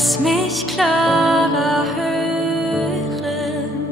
lass mich klarer hören,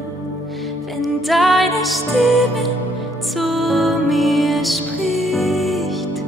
wenn deine Stimme zu mir spricht.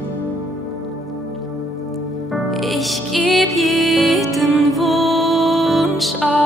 Ich geb jeden Wunsch auf.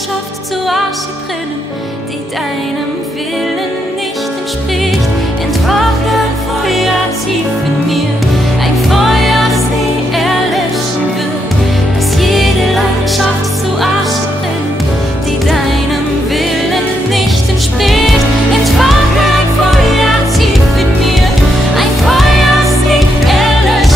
geschafft zu Asche brennen, die deine